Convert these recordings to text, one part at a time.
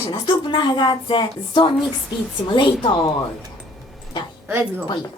Наша наступна гра це Sonic Speed Simulator. Давай, Let's go. поїхали.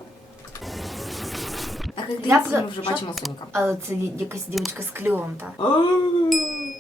Про- ми вже що? бачимо Соніка. Але це ді- якась дівчинка з клювом, так.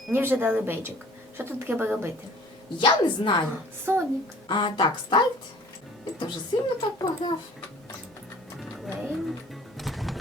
Мені вже дали бейджик. Що тут треба робити? Я не знаю. Сонік. А, так, старт. Ти вже сильно так пограв. Клейм.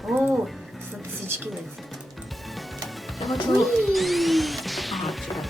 О, 100 тисяч кілець. Я хочу... Ага, чекай.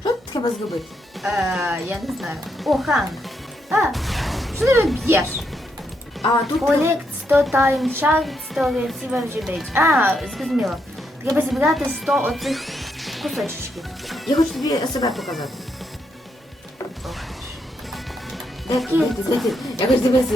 Що тут треба зробити? Е, я не знаю. О, Хан. А, що ти б'єш? А, тут... Collect 100 time shards, 100 receiver бейдж. А, зрозуміло. Треба зібрати 100 оцих кусочків. Я хочу тобі себе показати. Ти? Я хочу тебе... с-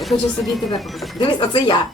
Я хочу собі тебе показати. Дивись, оце я.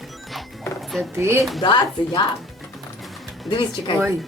Це ти? Да, це я. Дивись, чекай. Ой.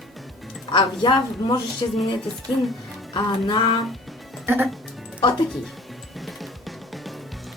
А я можу ще змінити скін а, на отакий.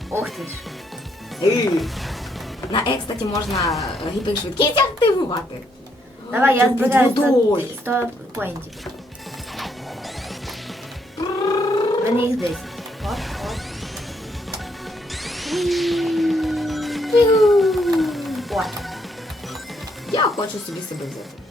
Ох ти ж. На Е, кстати, можна гіпершвидкість активувати. Давай, я збираю під 100, водою. 100 поінтів. У мене їх 10. От, от. От. Я хочу собі себе взяти.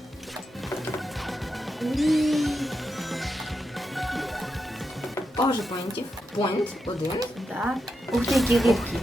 Поже поінтів. Поінт один. Так. Ух ти, які рибки.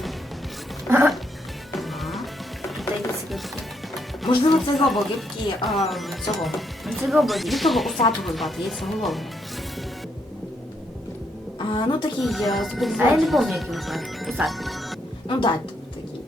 Можливо, це а, цього. Ну, Це роботи. Від того усатого звати, є голову. А, ну такий е, А я не пам'ятаю, як його звати. Усатий. Ну да, такий.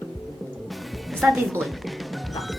Усатий з боль. Так.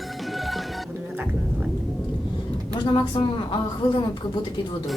Будемо так називати. Можна максимум а, хвилину прибути під водою.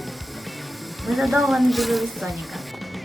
Ми задовго не дивились Соніка.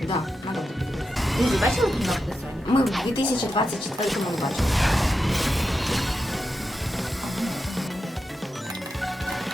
Да, надо буде. Друзі, бачили кнопку Соніка? Ми в 2024 му бачимо.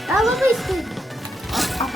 Та лобиськи. Ага.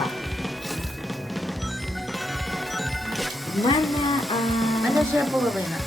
В мене. У Е, мене вже половина.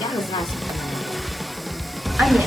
я не знаю, скільки в мене. А ні.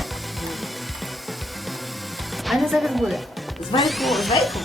У мене зараз буде. Зверху, зверху?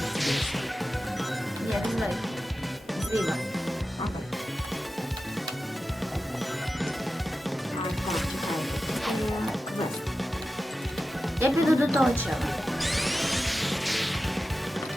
Чела.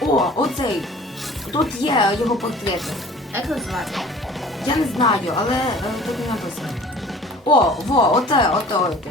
О, оцей. Тут є його портрети. Як його звати? Я не знаю, але е, тут не написано. О, во, оте, оте, оте.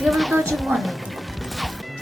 Я до того червоного.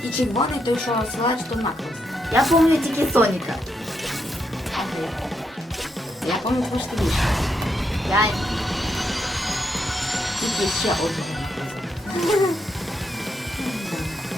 І червоний той, що силач, то наклад. Я пам'ятаю тільки Соніка. Я пам'ятаю трошки більше. Я... Тільки ще один.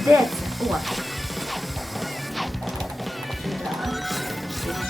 Де це? О.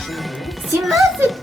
Ще 17?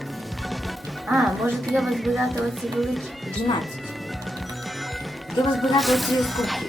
А, може треба збирати оці великі. 12. Треба збирати оці скобки.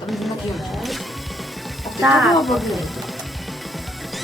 Там не накинути. Так. Кого обогнути?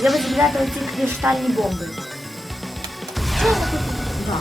Треба збирати оці криштальні бомби. Да.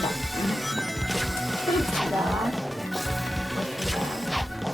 Да. Так.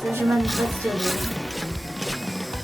Це вже в мене 21.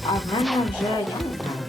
А в мене вже, я не знаю.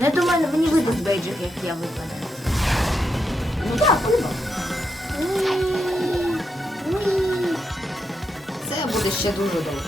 Ну, я думаю, мені видасть бейджик, як я виконаю. Ну так, по-любому. Це буде ще дуже довго.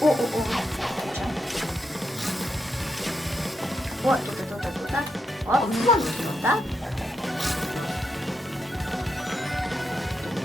О, о, тут, тут, тут, тут. О, Вон воно. так.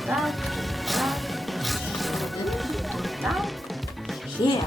Так, так, так. Ще.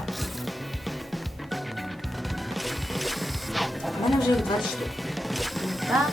У мене вже їх 20 штук. Так.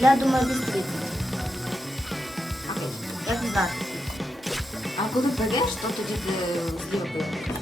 Я думаю, без 30. Окей. Як знати. А коли прийдеш, то тоді ти зліва поїдеш.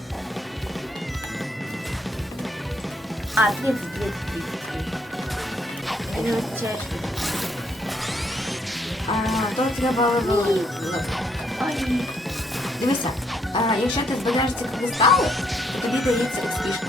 А, 30, 30, 30. Не вистачає штук. А, то треба левел. Ой. Дивися, а, якщо ти збереш ці кристали, то тобі дається експішка.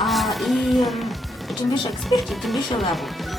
А, і чим більше експішки, тим більше левел.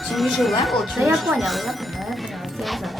Чим більше левел, Та чим я більше... поняла, я поняла, я поняла.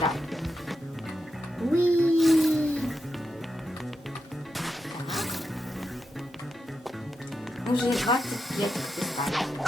Так. Уі. Ми вже є 25 кристалів.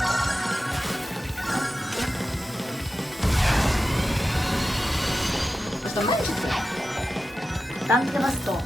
Що менше це? Там треба 100.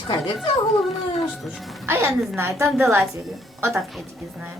Чекай, де це головна штучка? А я не знаю, там де лазері. Отак я тільки знаю.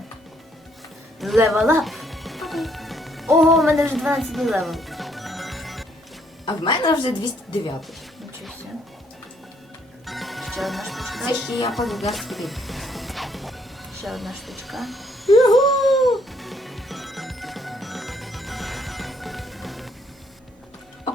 Up. Ого, у мене вже 12 левел. А в мене вже 209. Нічого. Ще одна штучка. Це ще я скріп. Ще одна штучка.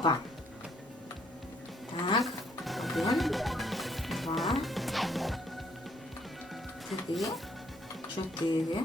Опа. Так. Один. Два. Три. Чотири.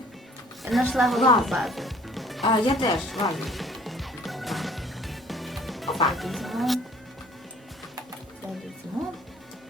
Я знайшла голову Ладно. базу. А, я теж, ладно. Опа. Це візьму. Це візьму.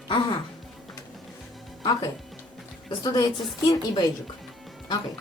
Ага. Окей. Зато дається скін і бейджик. Окей.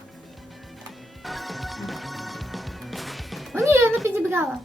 О, ні, я не підібрала.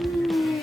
М.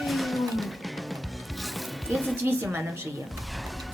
38 в мене вже є.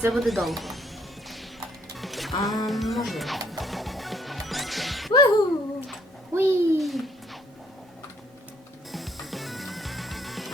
Це буде довго. А, можливо. Угу. Уї.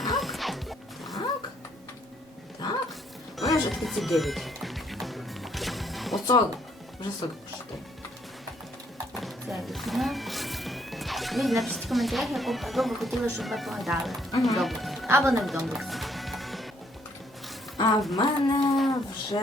Так. Так. Так. У мене вже 39. О, 40. Вже 40 почти. Це візьму. Ви напишіть в коментарях, яку гру ви хотіли, щоб ми погадали. Мгм. Добре. Або не в Домбокс. А в мене вже.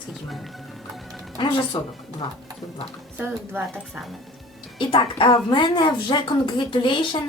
Скільки в мене? У мене вже 42. 42. 42 так само. І так, а в мене вже congratulation.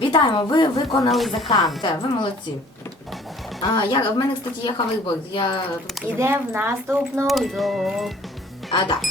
Вітаємо, ви виконали The Hunt. Ви молодці. А, я, в мене, кстати, є ховерборд. Я... Ідемо в наступну гру. А, так.